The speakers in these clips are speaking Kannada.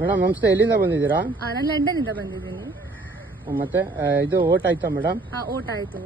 ಮೇಡಮ್ ನಮಸ್ತೆ ಎಲ್ಲಿಂದ ಬಂದಿದ್ದೀರಾ? ನಾನು ಲಂಡನ್ ಇಂದ ಬಂದಿದ್ದೀನಿ ಮತ್ತೆ ಇದು ಓಟ್ ಆಯ್ತಾ ಮೇಡಮ್? ಓಟ್ ಆಯ್ತು.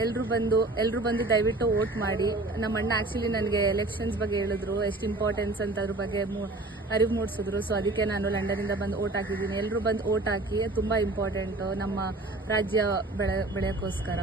ಎಲ್ಲರೂ ಬಂದು ಎಲ್ಲರೂ ಬಂದು ದಯವಿಟ್ಟು ಓಟ್ ಮಾಡಿ. ನಮ್ಮ ಅಣ್ಣ ಆಕ್ಚುಲಿ ನನಗೆ ಎಲೆಕ್ಷನ್ಸ್ ಬಗ್ಗೆ ಹೇಳಿದ್ರು ಎಷ್ಟು ಇಂಪಾರ್ಟೆನ್ಸ್ ಅಂತ ಅದ್ರ ಬಗ್ಗೆ ಮೂ- ಅರಿವು ಮೂಡಿಸಿದ್ರು. ಸೊ ಅದಕ್ಕೆ ನಾನು ಲಂಡನ್ ಇಂದ ಬಂದು ಓಟ್ ಹಾಕಿದ್ದೀನಿ. ಎಲ್ಲರೂ ಬಂದು ಓಟ್ ಹಾಕಿ ತುಂಬಾ ಇಂಪಾರ್ಟೆಂಟ್ ನಮ್ಮ ರಾಜ್ಯ ಬೆಳೆ ಬೆಳೆಯೋಕ್ಕೋಸ್ಕರ.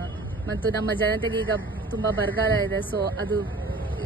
ಮತ್ತು ನಮ್ಮ ಜನತೆಗೆ ಈಗ ತುಂಬಾ ಬರಗಾಲ ಇದೆ. ಸೊ ಅದು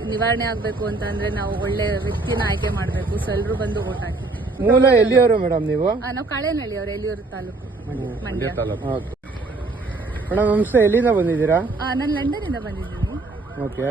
ನಿವಾರಣೆ ಆಗಬೇಕು ಅಂತ ಅಂದ್ರೆ ನಾವು ಒಳ್ಳೆ ವ್ಯಕ್ತಿನ ಆಯ್ಕೆ ಮಾಡಬೇಕು. ಸೊ ಎಲ್ಲರೂ ಬಂದು ಓಟ್ ಹಾಕಿ. ಮೂಲ ಎಲ್ಲಿಯವರು ಮೇಡಮ್ ನೀವು? ನಾವು ಕಾಳೇನಹಳ್ಳಿ ಅವ್ರು ಎಲ್ಲಿಯೂರು ತಾಲೂಕು. ಮಂಡ್ಯ. ಓಕೆ. ಮೇಡಮ್ ನಮಸ್ತೆ ಎಲ್ಲಿಂದ ಬಂದಿದ್ದೀರಾ? ನಾನು ಲಂಡನ್ ಇಂದ ಬಂದಿದ್ದೀನಿ. ಓಕೆ.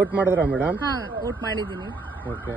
ಓಟ್ ಮಾಡಿದ್ರಾ ಮೇಡಮ್? ಹಾ ವೋಟ್ ಮಾಡಿದ್ದೀನಿ. ಓಕೆ.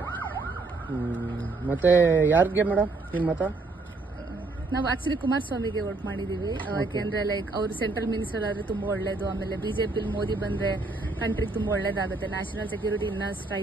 ಮತ್ತೆ ಯಾರಿಗೆ ಮೇಡಮ್ ನಿಮ್ಮ ಮತ? ನಾವು ಆಕ್ಚುಲಿ ಕುಮಾರಸ್ವಾಮಿಗೆ ವೋಟ್ ಮಾಡಿದ್ದೀವಿ ಯಾಕೆಂದರೆ ಯಾಕೆಂದ್ರೆ ಲೈಕ್ ಅವರು ಸೆಂಟ್ರಲ್ ಮಿನಿಸ್ಟರ್ ಆದ್ರೆ ತುಂಬಾ ಒಳ್ಳೇದು ಆಮೇಲೆ ಬಿಜೆಪಿ ಮೋದಿ ಬಂದ್ರೆ ಕಂಟ್ರಿಗೆ ತುಂಬಾ ಒಳ್ಳೇದಾಗುತ್ತೆ. ನ್ಯಾಷನಲ್ ಸೆಕ್ಯೂರಿಟಿ ಇನ್ನೂ ಸ್ಟ್ರೈ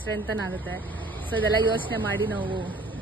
ಸ್ಟ್ರೆಂಥನ್ ಆಗುತ್ತೆ. ಸೊ ಅದೆಲ್ಲ ಯೋಚನೆ ಮಾಡಿ ನಾವು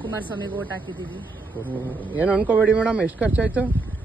ಕುಮಾರಸ್ವಾಮಿಗೆ ವೋಟ್ ಹಾಕಿದೀವಿ ಏನು ಅನ್ಕೋಬೇಡಿ ಮೇಡಮ್ ಎಷ್ಟು ಖರ್ಚಾಯ್ತು?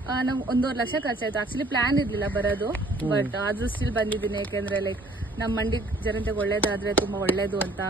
ಆ, ನಾವು ಒಂದೂವರೆ ಲಕ್ಷ ಖರ್ಚಾಯ್ತು. ಆಕ್ಚುಲಿ ಪ್ಲಾನ್ ಇರಲಿಲ್ಲ ಬರೋದು ಬಟ್ ಆದ್ರೂ ಸ್ಟಿಲ್ ಬಂದಿದ್ದೀನಿ. ಯಾಕೆಂದ್ರೆ ಲೈಕ್ ನಮ್ಮ ಮಂಡಿ ಜನತೆಗೆ ಒಳ್ಳೇದಾದ್ರೆ ತುಂಬಾ ಒಳ್ಳೇದು ಅಂತ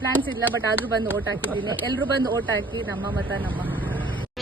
ಪ್ಲಾನ್ಸ್ ಇಲ್ಲ ಬಟ್ ಆದ್ರೂ ಬಂದು ಓಟ್ ಹಾಕಿದ್ದೀನಿ. ಎಲ್ಲರೂ ಬಂದು ಓಟ್ ಹಾಕಿ ನಮ್ಮ ಮತ ನಮ್ಮ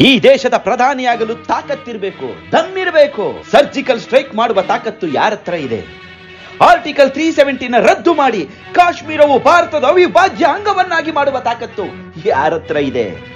ಈ ದೇಶದ ಪ್ರಧಾನಿಯಾಗಲು ತಾಕತ್ತಿರಬೇಕು ದಮ್ಮಿರಬೇಕು. ಸರ್ಜಿಕಲ್ ಸ್ಟ್ರೈಕ್ ಮಾಡುವ ತಾಕತ್ತು ಯಾರತ್ರ ಇದೆ? ಆರ್ಟಿಕಲ್ ತ್ರೀ ಸೆವೆಂಟಿನ ರದ್ದು ಮಾಡಿ ಕಾಶ್ಮೀರವು ಭಾರತದ ಅವಿಭಾಜ್ಯ ಅಂಗವನ್ನಾಗಿ ಮಾಡುವ ತಾಕತ್ತು. ಯಾರತ್ರ ಇದೆ.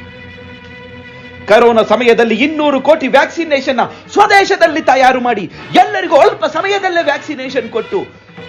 ಕರೋನಾ ಸಮಯದಲ್ಲಿ ಇನ್ನೂರು ಕೋಟಿ ವ್ಯಾಕ್ಸಿನೇಷನ್ ಸ್ವದೇಶದಲ್ಲಿ ತಯಾರು ಮಾಡಿ ಎಲ್ಲರಿಗೂ ಅಲ್ಪ ಸಮಯದಲ್ಲೇ ವ್ಯಾಕ್ಸಿನೇಷನ್ ಕೊಟ್ಟು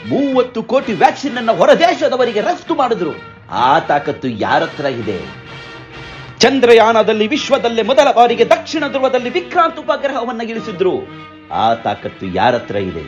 ಮೂವತ್ತು ಕೋಟಿ ವ್ಯಾಕ್ಸಿನ್ ಅನ್ನ ಹೊರದೇಶದವರಿಗೆ ರಫ್ತು ಮಾಡಿದ್ರು. ಆ ತಾಕತ್ತು ಯಾರತ್ರ ಇದೆ? ಚಂದ್ರಯಾನದಲ್ಲಿ ವಿಶ್ವದಲ್ಲೇ ಮೊದಲ ಬಾರಿಗೆ ದಕ್ಷಿಣ ಧ್ರುವದಲ್ಲಿ ವಿಕ್ರಾಂತ್ ಉಪಗ್ರಹವನ್ನು ಇಳಿಸಿದ್ರು. ಆ ತಾಕತ್ತು ಯಾರತ್ರ ಇದೆ?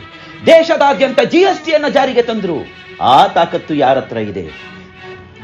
ದೇಶದಾದ್ಯಂತ ಜಿಎಸ್ಟಿಯನ್ನು ಜಾರಿಗೆ ತಂದ್ರು. ಆ ತಾಕತ್ತು ಯಾರತ್ರ ಇದೆ?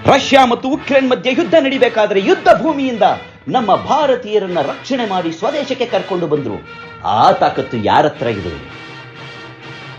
ರಷ್ಯಾ ಮತ್ತು ಉಕ್ರೇನ್ ಮಧ್ಯೆ ಯುದ್ಧ ನಡಿಬೇಕಾದ್ರೆ ಯುದ್ಧ ಭೂಮಿಯಿಂದ ನಮ್ಮ ಭಾರತೀಯರನ್ನ ರಕ್ಷಣೆ ಮಾಡಿ ಸ್ವದೇಶಕ್ಕೆ ಕರ್ಕೊಂಡು ಬಂದ್ರು. ಆ ತಾಕತ್ತು ಯಾರತ್ರ ಇದೆ?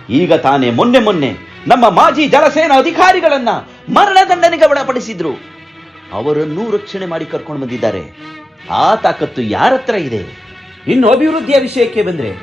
ಈಗ ತಾನೇ ಮೊನ್ನೆ ಮೊನ್ನೆ ನಮ್ಮ ಮಾಜಿ ಜಲಸೇನಾ ಅಧಿಕಾರಿಗಳನ್ನ ಮರಣದಂಡನೆಗೆ ಒಳಪಡಿಸಿದ್ರು. ಅವರನ್ನೂ ರಕ್ಷಣೆ ಮಾಡಿ ಕರ್ಕೊಂಡು ಬಂದಿದ್ದಾರೆ. ಆ ತಾಕತ್ತು ಯಾರತ್ರ ಇದೆ? ಇನ್ನು ಅಭಿವೃದ್ಧಿಯ ವಿಷಯಕ್ಕೆ ಬಂದ್ರೆ,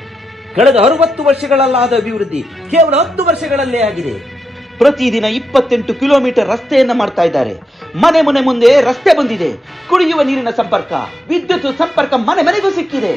ಕಳೆದ ಅರವತ್ತು ವರ್ಷಗಳಲ್ಲಾದ ಅಭಿವೃದ್ಧಿ ಕೇವಲ ಹತ್ತು ವರ್ಷಗಳಲ್ಲೇ ಆಗಿದೆ. ಪ್ರತಿದಿನ ಇಪ್ಪತ್ತೆಂಟು ಕಿಲೋಮೀಟರ್ ರಸ್ತೆಯನ್ನ ಮಾಡ್ತಾ ಇದ್ದಾರೆ. ಮನೆ ಮನೆ ಮುಂದೆ ರಸ್ತೆ ಬಂದಿದೆ. ಕುಡಿಯುವ ನೀರಿನ ಸಂಪರ್ಕ, ವಿದ್ಯುತ್ ಸಂಪರ್ಕ ಮನೆ ಮನೆಗೂ ಸಿಕ್ಕಿದೆ.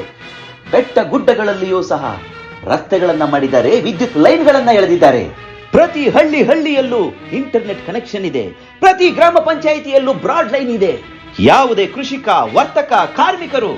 ಬೆಟ್ಟ ಗುಡ್ಡಗಳಲ್ಲಿಯೂ ಸಹ ರಸ್ತೆಗಳನ್ನ ಮಾಡಿದ್ದಾರೆ, ವಿದ್ಯುತ್ ಲೈನ್ಗಳನ್ನ ಎಳೆದಿದ್ದಾರೆ. ಪ್ರತಿ ಹಳ್ಳಿ ಹಳ್ಳಿಯಲ್ಲೂ ಇಂಟರ್ನೆಟ್ ಕನೆಕ್ಷನ್ ಇದೆ. ಪ್ರತಿ ಗ್ರಾಮ ಪಂಚಾಯಿತಿಯಲ್ಲೂ ಬ್ರಾಡ್ ಲೈನ್ ಇದೆ. ಯಾವುದೇ ಕೃಷಿಕ, ವರ್ತಕ, ಕಾರ್ಮಿಕರು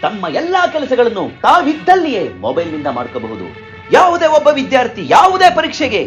ತಮ್ಮ ಎಲ್ಲಾ ಕೆಲಸಗಳನ್ನು ತಾವಿದ್ದಲ್ಲಿಯೇ ಮೊಬೈಲ್ನಿಂದ ಮಾಡ್ಕೋಬಹುದು. ಯಾವುದೇ ಒಬ್ಬ ವಿದ್ಯಾರ್ಥಿ ಯಾವುದೇ ಪರೀಕ್ಷೆಗೆ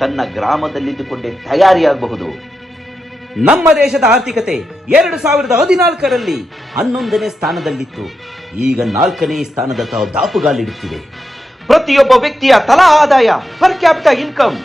ತನ್ನ ಗ್ರಾಮದಲ್ಲಿದ್ದುಕೊಂಡೇ ತಯಾರಿಯಾಗಬಹುದು. ನಮ್ಮ ದೇಶದ ಆರ್ಥಿಕತೆ ಎರಡು ಸಾವಿರದ ಹದಿನಾಲ್ಕರಲ್ಲಿ ಹನ್ನೊಂದನೇ ಸ್ಥಾನದಲ್ಲಿತ್ತು. ಈಗ ನಾಲ್ಕನೇ ಸ್ಥಾನದತ್ತ ದಾಪುಗಾಲಿಡುತ್ತಿದೆ ಪ್ರತಿಯೊಬ್ಬ ವ್ಯಕ್ತಿಯ ತಲಾ ಆದಾಯ ಪರ್ ಕ್ಯಾಪಿಟಲ್ ಇನ್ಕಮ್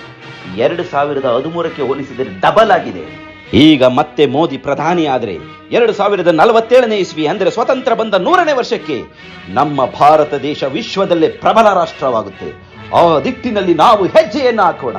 ಎರಡು ಸಾವಿರದ ಹದಿಮೂರಕ್ಕೆ ಹೋಲಿಸಿದರೆ ಡಬಲ್ ಆಗಿದೆ. ಈಗ ಮತ್ತೆ ಮೋದಿ ಪ್ರಧಾನಿ ಆದರೆ ಎರಡು ಸಾವಿರದ ನಲವತ್ತೇಳನೇ ಇಸ್ವಿ ಅಂದರೆ ಸ್ವತಂತ್ರ ಬಂದ ನೂರನೇ ವರ್ಷಕ್ಕೆ ನಮ್ಮ ಭಾರತ ದೇಶ ವಿಶ್ವದಲ್ಲೇ ಪ್ರಬಲ ರಾಷ್ಟ್ರವಾಗುತ್ತೆ. ಆ ದಿಟ್ಟಿನಲ್ಲಿ ನಾವು ಹೆಜ್ಜೆಯನ್ನು ಹಾಕೋಣ.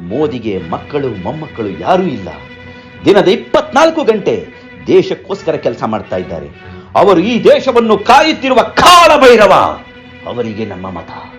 ಮೋದಿಗೆ ಮಕ್ಕಳು, ಮೊಮ್ಮಕ್ಕಳು ಯಾರೂ ಇಲ್ಲ. ದಿನದ ಇಪ್ಪತ್ನಾಲ್ಕು ಗಂಟೆ ದೇಶಕ್ಕೋಸ್ಕರ ಕೆಲಸ ಮಾಡ್ತಾ ಇದ್ದಾರೆ. ಅವರು ಈ ದೇಶವನ್ನು ಕಾಯುತ್ತಿರುವ ಕಾಲಭೈರವ ಅವರಿಗೆ ನಮ್ಮ ಮತ.